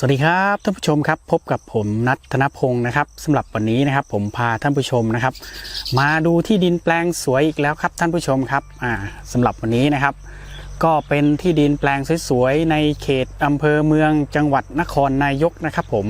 สวัสดีครับท่านผู้ชมครับพบกับผมนัทธนพงศ์นะครับสำหรับวันนี้นะครับผมพาท่านผู้ชมนะครับ มาดูที่ดินแปลงสวยอีกแล้วครับท่านผู้ชมครับอ่าสำหรับวันนี้นะครับ ก็เป็นที่ดินแปลงสวยๆในเขตอำเภอเมืองจังหวัดนครนายกนะครับผม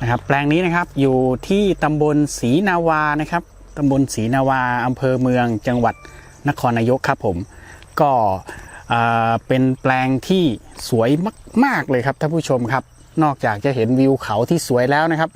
นะครับแปลงนี้นะครับอยู่ที่ตำบลศรีนาวานะครับตำบลศรีนาวาอำเภอเมืองจังหวัดนครนายกครับผมก็เป็นแปลงที่สวยมาก ๆเลยครับท่านผู้ชมครับ นอกจากจะเห็นวิวเขาที่สวยแล้วนะครับ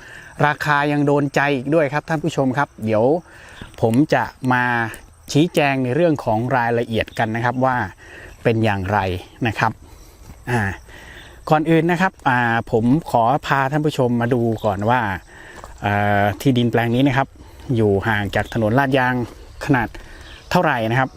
ราคายังโดนใจอีกด้วยครับท่านผู้ชมครับ เดี๋ยวผมจะมาชี้แจงในเรื่องของรายละเอียดกันนะครับว่าเป็นอย่างไรนะครับอ่าก่อนอื่นนะครับอ่าผมขอพาท่านผู้ชมมาดูก่อนว่าอ่าที่ดินแปลงนี้นะครับ อยู่ห่างจากถนนลาดยางขนาดเท่าไหร่นะครับ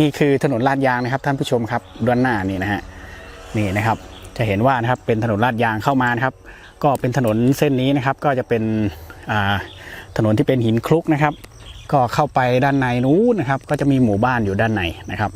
นี่คือถนนลาดยางนะครับท่านผู้ชมครับด้านหน้านี่นะฮะนี่นะครับ จะเห็นว่านะครับเป็นถนนลาดยางเข้ามานะครับ ก็เป็นถนนเส้นนี้นะครับ ก็จะเป็นถนนที่เป็นหินคลุกนะครับ ก็เข้าไปด้านในนู้นนะครับ ก็จะมีหมู่บ้านอยู่ด้านในนะครับ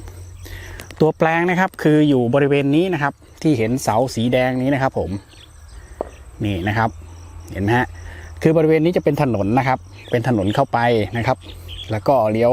ตัวแปลงนะครับคืออยู่บริเวณนี้นะครับ ที่เห็นเสาสีแดงนี้นะครับ ผมนี่นะครับ เห็นไหมฮะคือบริเวณนี้จะเป็นถนนนะครับ เป็นถนนเข้าไปนะครับ แล้วก็เลี้ยว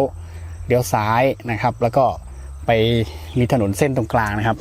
เลี้ยวซ้ายนะครับ แล้วก็ไปมีถนนเส้นตรงกลางนะครับ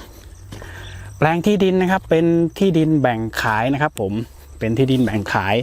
แปลงที่ดินนะครับเป็นที่ดินแบ่งขายนะครับ ผมเป็นที่ดินแบ่งขาย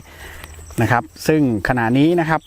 นะครับ ซึ่งขณะนี้นะครับ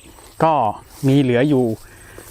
ก็มีเหลืออยู่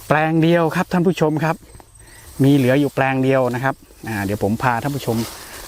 แปลงเดียวครับท่านผู้ชมครับ มีเหลืออยู่แปลงเดียวนะครับอ่าเดี๋ยวผมพาท่านผู้ชม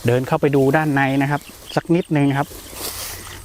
เดินเข้าไปดูด้านในนะครับ สักนิดนึงครับ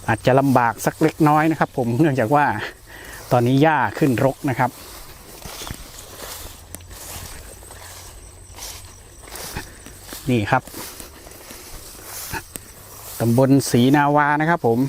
อาจจะลำบากสักเล็กน้อยนะครับ ผมเนื่องจากว่าตอนนี้หญ้าขึ้นรกนะครับนี่ครับ ตำบลศรีนาวานะครับผม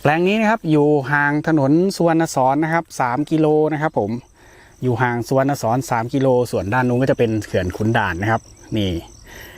แปลงนี้นะครับอยู่ห่างถนนสวรรณสอนนะครับ 3 กิโลนะครับผมอยู่ห่างสวรรณสอน 3 กิโล ส่วนด้านนู้นก็จะเป็นเขื่อนขุนด่านนะครับ นี่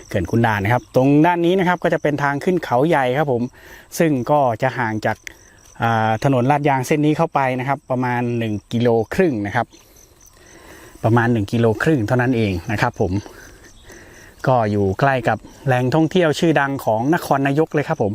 เขื่อนขุนด่านนะครับ ตรงด้านนี้นะครับก็จะเป็นทางขึ้นเขาใหญ่ครับผม ซึ่งก็จะห่างจากถนนลาดยางเส้นนี้เข้าไปนะครับ ประมาณ 1 กิโลครึ่งนะครับ ประมาณ 1 กิโลครึ่งเท่านั้นเองนะครับผม ก็อยู่ใกล้กับแหล่งท่องเที่ยวชื่อดังของนครนายกเลยครับผม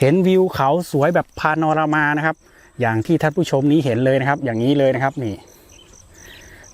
เห็นวิวเขาสวยแบบพาโนรามานะครับ อย่างที่ท่านผู้ชมนี้เห็นเลยนะครับ อย่างนี้เลยนะครับนี่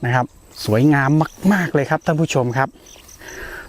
นะครับ สวยงามมาก ๆเลยครับท่านผู้ชมครับ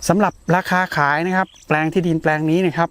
สำหรับราคาขายนะครับ แปลงที่ดินแปลงนี้นะครับ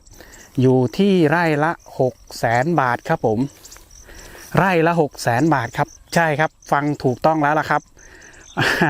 อยู่ที่ไร่ละ 6 0 0แสนบาทครับผม ไร่ละ 6 0แสนบาทครับ ใช่ครับ ฟังถูกต้องแล้วล่ะครับ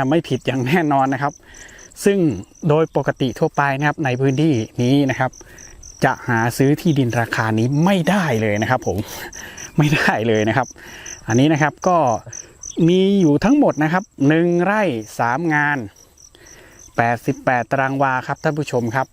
ไม่ผิดอย่างแน่นอนนะครับ ซึ่งโดยปกติทั่วไปนะครับในพื้นที่นี้นะครับ จะหาซื้อที่ดินราคานี้ไม่ได้เลยนะครับ ผมไม่ได้เลยนะครับ อันนี้นะครับก็มีอยู่ทั้งหมดนะครับหนึ่งไร่สามงาน 88 ตารางวาครับท่านผู้ชมครับ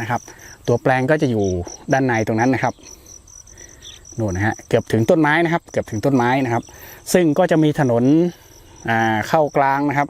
นะครับ ตัวแปลงก็จะอยู่ด้านในตรงนั้นนะครับนู่นนะฮะเกือบถึงต้นไม้นะครับ เกือบถึงต้นไม้นะครับ ซึ่งก็จะมีถนนเข้ากลางนะครับ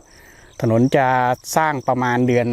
ถนนจะสร้างประมาณเดือน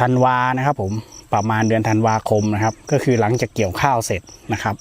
ธันวานะครับผมประมาณเดือนธันวาคมนะครับ ก็คือหลังจากเกี่ยวข้าวเสร็จนะครับ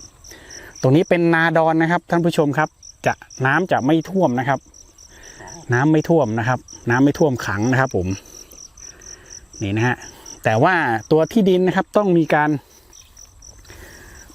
ตรงนี้เป็นนาดอนนะครับ ท่านผู้ชมครับ จะน้ำจะไม่ท่วมนะครับ น้ำไม่ท่วมนะครับ น้ำไม่ท่วมขังนะครับ ผมนี่นะฮะแต่ว่าตัวที่ดินนะครับต้องมีการ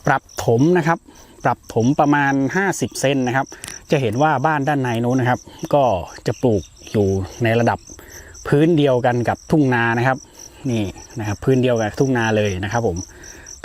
ปรับถมนะครับ ปรับถมประมาณ 50 เซนนะครับ จะเห็นว่าบ้านด้านในนู้นนะครับ ก็จะปลูกอยู่ในระดับพื้นเดียวกันกับทุ่งนานะครับ นี่นะครับ พื้นเดียวกับทุ่งนาเลยนะครับ ผม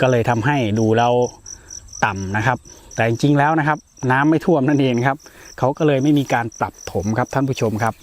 ก็เลยทำให้ดูแล้วต่ำนะครับ แต่จริงๆแล้วนะครับ น้ำไม่ท่วมนั่นเองครับเขาก็เลยไม่มีการปรับถมครับท่านผู้ชมครับ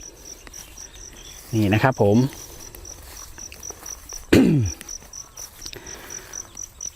นี่นะครับผม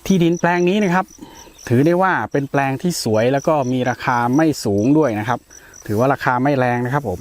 ที่ดินแปลงนี้นะครับ ถือได้ว่าเป็นแปลงที่สวยแล้วก็มีราคาไม่สูงด้วยนะครับ ถือว่าราคาไม่แรงนะครับผม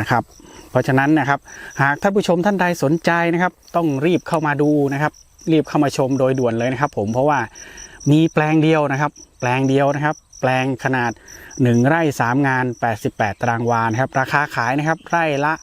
นะครับ เพราะฉะนั้นนะครับ หากท่านผู้ชมท่านใดสนใจนะครับ ต้องรีบเข้ามาดูนะครับ รีบเข้ามาชมโดยด่วนเลยนะครับ ผมเพราะว่ามีแปลงเดียวนะครับ แปลงเดียวนะครับ แปลงขนาด 1 ไร่ 3 งาน 88 ตารางวานะครับราคาขายนะครับ ไร่ละ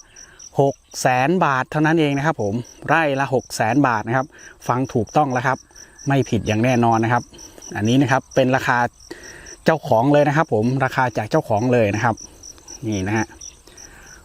6แสนบาทเท่านั้นเองนะครับ ผมไร่ละ6แสนบาทนะครับ ฟังถูกต้องแล้วครับ ไม่ผิดอย่างแน่นอนนะครับ อันนี้นะครับเป็นราคาเจ้าของเลยนะครับ ผมราคาจากเจ้าของเลยนะครับ นี่นะฮะ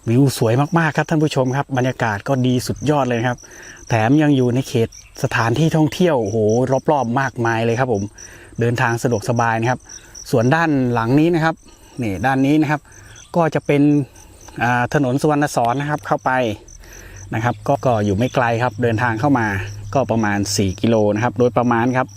วิวสวยมากๆครับท่านผู้ชมครับ บรรยากาศก็ดีสุดยอดเลยครับ แถมยังอยู่ในเขตสถานที่ท่องเที่ยวโอ้โหรอบๆมากมายเลยครับ ผมเดินทางสะดวกสบายนะครับ ส่วนด้านหลังนี้นะครับนี่ด้านนี้นะครับ ก็จะเป็น ถนนสุวรรณสอนนะครับเข้าไปนะครับก็ก็อยู่ไม่ไกลครับเดินทางเข้ามาก็ประมาณ 4 กิโลนะครับ โดยประมาณครับ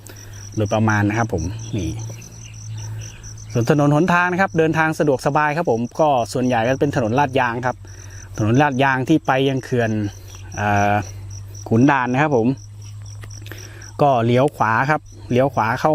โดยประมาณนะครับผมนี่ส่วนถนนหนทางนะครับ เดินทางสะดวกสบายครับผมก็ส่วนใหญ่ก็เป็นถนนลาดยางครับ ถนนลาดยางที่ไปยังเขื่อนขุนด่านนะครับผม ก็เลี้ยวขวาครับเลี้ยวขวาเข้า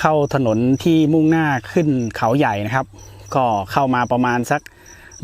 เข้าถนนที่มุ่งหน้าขึ้นเขาใหญ่นะครับ ก็เข้ามาประมาณสัก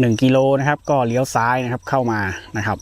1กิโลนะครับ ก็เลี้ยวซ้ายนะครับเข้ามานะครับ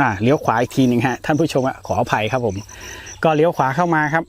อ่าเลี้ยวขวาอีกทีหนึ่งฮะท่านผู้ชมอะขออภัยครับผม ก็เลี้ยวขวาเข้ามาครับ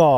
ก็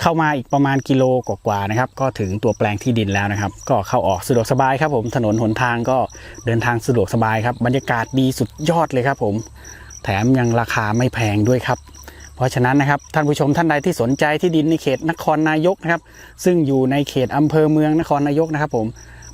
เข้ามาอีกประมาณกิโลกว่าๆนะครับ ก็ถึงตัวแปลงที่ดินแล้วนะครับ ก็เข้าออกสะดวกสบายครับผมถนนหนทางก็เดินทางสะดวกสบายครับ บรรยากาศดีสุดยอดเลยครับผม แถมยังราคาไม่แพงด้วยครับ ราะฉะนั้นนะครับท่านผู้ชมท่านใดที่สนใจที่ดินในเขตนครนายกนะครับ ซึ่งอยู่ในเขตอำเภอเมืองนครนายกนะครับ ผม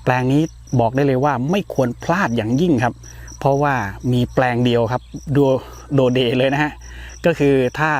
แปลงนี้บอกได้เลยว่าไม่ควรพลาดอย่างยิ่งครับ เพราะว่ามีแปลงเดียวครับโดโดเดเลยนะฮะก็คือถ้า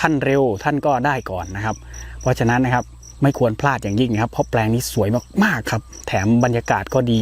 ท่านเร็วท่านก็ได้ก่อนนะครับ เพราะฉะนั้นนะครับไม่ควรพลาดอย่างยิ่งนะครับ เพราะแปลงนี้สวยมากๆครับ แถมบรรยากาศก็ดี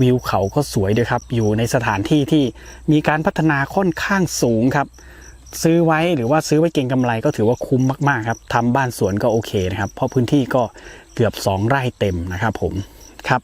วิวเขาก็สวยด้วยครับ อยู่ในสถานที่ที่มีการพัฒนาค่อนข้างสูงครับ ซื้อไว้หรือว่าซื้อไว้เก็งกำไรก็ถือว่าคุ้มมากๆครับทำบ้านสวนก็โอเคนะครับ เพราะพื้นที่ก็เกือบ 2 ไร่เต็มนะครับผมครับ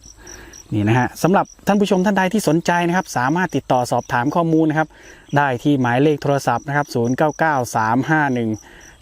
นี่นะฮะสำหรับท่านผู้ชมท่านใดที่สนใจนะครับ สามารถติดต่อสอบถามข้อมูลนะครับ ได้ที่หมายเลขโทรศัพท์นะครับ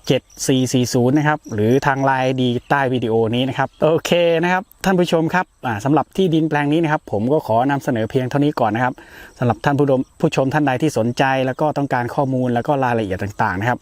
7440 นะครับ หรือทางไลน์ดีใต้วิดีโอนี้นะครับ โอเคนะครับ ท่านผู้ชมครับอ่าสำหรับที่ดินแปลงนี้นะครับ ผมก็ขอนำเสนอเพียงเท่านี้ก่อนนะครับสำหรับท่านผู้ชมผู้ชมท่านใดที่สนใจ แล้วก็ต้องการข้อมูลแล้วก็รายละเอียดต่างๆนะครับ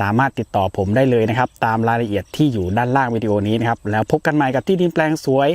สามารถติดต่อผมได้เลยนะครับ ตามรายละเอียดที่อยู่ด้านล่างวิดีโอนี้นะครับ แล้วพบกันใหม่กับที่ดินแปลงสวย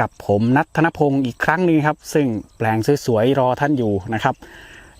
กับผมนัทธนพงศ์อีกครั้งหนึงครับ ซึ่งแปลงสวยๆรอท่านอยู่นะครับ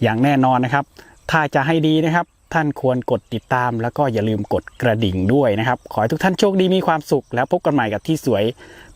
อย่างแน่นอนนะครับ ถ้าจะให้ดีนะครับ ท่านควรกดติดตาม แล้วก็อย่าลืมกดกระดิ่งด้วยนะครับ ขอให้ทุกท่านโชคดีมีความสุข แล้วพบกันใหม่กับที่สวย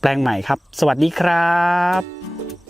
แปลงใหม่ครับ สวัสดีครับ